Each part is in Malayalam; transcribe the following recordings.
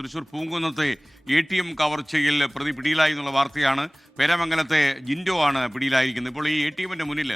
തൃശൂർ പൂങ്കുന്നത്തെ എ ടി എം കവർച്ചയിൽ പ്രതി പിടിയിലായി എന്നുള്ള വാർത്തയാണ് പേരമംഗലത്തെ ജിൻഡോ ആണ് പിടിയിലായിരിക്കുന്നത്. ഇപ്പോൾ ഈ എ ടി എമ്മിന്റെ മുന്നിൽ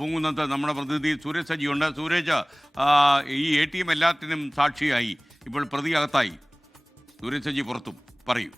പൂങ്കുന്നത്ത് നമ്മുടെ പ്രതിനിധി സൂരജ് സജിയുണ്ട് സൂരജ് ഈ എ ടി എം എല്ലാത്തിനും സാക്ഷിയായി. ഇപ്പോൾ പ്രതി അകത്തായി. സൂരജ് സജി പുറത്തും. പറയൂ.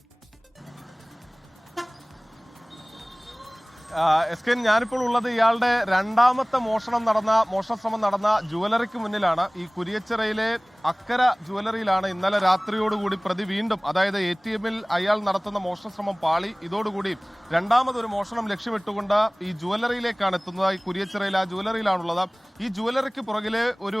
എസ് കെ ഞാനിപ്പോൾ ഉള്ളത് ഇയാളുടെ രണ്ടാമത്തെ മോഷണം നടന്ന മോഷണശ്രമം നടന്ന ജുവലറിക്ക് മുന്നിലാണ്. ഈ കുരിയച്ചിറയിലെ അക്കര ജുവലറിയിലാണ് ഇന്നലെ രാത്രിയോടുകൂടി പ്രതി വീണ്ടും. അതായത് എ ടി എമ്മിൽ അയാൾ നടത്തുന്ന മോഷണശ്രമം പാളി. ഇതോടുകൂടി രണ്ടാമതൊരു മോഷണം ലക്ഷ്യമിട്ടുകൊണ്ട് ഈ ജുവലറിയിലേക്കാണ് എത്തുന്നത് ഈ കുരിയച്ചിറയിൽ ആ ജുവലറിയിലാണുള്ളത് ഈ ജുവലറിക്ക് പുറകിലെ ഒരു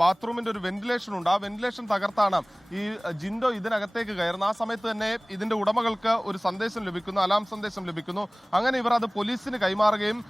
ബാത്റൂമിന്റെ ഒരു വെന്റിലേഷൻ ഉണ്ട്. ആ വെന്റിലേഷൻ തകർത്താണ് ഈ ജിൻഡോ ഇതിനകത്തേക്ക് കയറുന്നത്. ആ സമയത്ത് തന്നെ ഇതിന്റെ ഉടമകൾക്ക് ഒരു സന്ദേശം ലഭിക്കുന്നു അലാം സന്ദേശം ലഭിക്കുന്നു. അങ്ങനെ ഇവർ അത് പോലീസിന് കൈമാറുകയും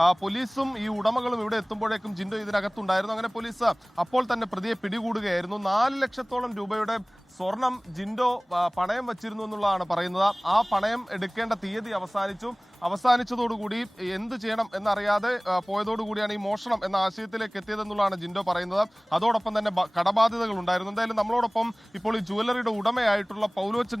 പോലീസും ഈ ഉടമകളും ഇവിടെ എത്തുമ്പോഴേക്കും ജിൻഡോ ഇതിനകത്തുണ്ടായിരുന്നു. അങ്ങനെ പോലീസ് അപ്പോൾ തന്നെ പ്രതിയെ പിടികൂടുകയായിരുന്നു. നാല് ലക്ഷത്തോളം രൂപയുടെ സ്വർണം ജിൻഡോ പണയം വച്ചിരുന്നു എന്നുള്ളതാണ് പറയുന്നത്. ആ പണയം എടുക്കേണ്ട തീയതി അവസാനിച്ചു. അവസാനിച്ചതോടുകൂടി എന്ത് ചെയ്യണം എന്നറിയാതെ പോയതോടുകൂടിയാണ് ഈ മോഷണം എന്ന ആശയത്തിലേക്ക് എത്തിയതെന്നുള്ളതാണ് ജിൻഡോ പറയുന്നത്. അതോടൊപ്പം തന്നെ കടബാധ്യതകൾ ഉണ്ടായിരുന്നു. എന്തായാലും നമ്മളോടൊപ്പം ഇപ്പോൾ ഈ ജുവലറിയുടെ ഉടമയായിട്ടുള്ള പൗലോച്ചൻ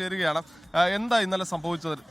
ചേരുകയാണ്. എന്താ ഇന്നലെ സംഭവിച്ചത്?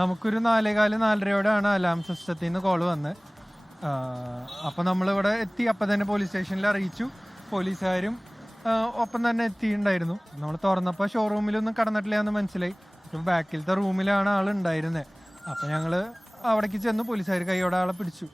നമുക്കൊരു നാലേകാൽ നാലരയോടെയാണ് അലാം സിസ്റ്റത്തിൽ നിന്ന് കോൾ വന്ന് അപ്പോൾ നമ്മളിവിടെ എത്തി. അപ്പം തന്നെ പോലീസ് സ്റ്റേഷനിൽ അറിയിച്ചു. പോലീസുകാരും ഒപ്പം തന്നെ എത്തിയിട്ടുണ്ടായിരുന്നു. നമ്മൾ തുറന്നപ്പോൾ ഷോറൂമിലൊന്നും കടന്നിട്ടില്ല എന്ന് മനസ്സിലായി. അപ്പം ബാക്കിലത്തെ റൂമിലാണ് ആൾ ഉണ്ടായിരുന്നത് അപ്പം ഞങ്ങൾ അവിടേക്ക് ചെന്ന് പോലീസുകാർ കൈയോടെ ആളെ പിടിച്ചു.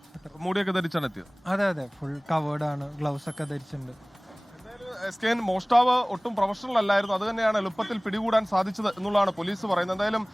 മൂടിയൊക്കെ ധരിച്ചാണ് എത്തിയത്? അതെ അതെ. ഫുൾ കവേർഡ് ആണ്. ഗ്ലൗസ് ഒക്കെ ധരിച്ചിട്ടുണ്ട്. എസ് കെ എൻ മോഷ്ടാവ് ഒട്ടും പ്രൊഫഷണൽ അല്ലായിരുന്നു. അത് തന്നെയാണ് എളുപ്പത്തിൽ പിടികൂടാൻ സാധിച്ചത് എന്നുള്ളതാണ് പോലീസ് പറയുന്നത്. എന്തായാലും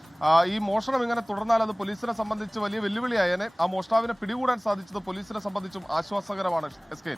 ഈ മോഷണം ഇങ്ങനെ തുടർന്നാൽ അത് പോലീസിനെ സംബന്ധിച്ച് വലിയ വെല്ലുവിളിയായനെ. ആ മോഷ്ടാവിനെ പിടികൂടാൻ സാധിച്ചത് പോലീസിനെ സംബന്ധിച്ചും ആശ്വാസകരമാണ് എസ് കെ. എൻ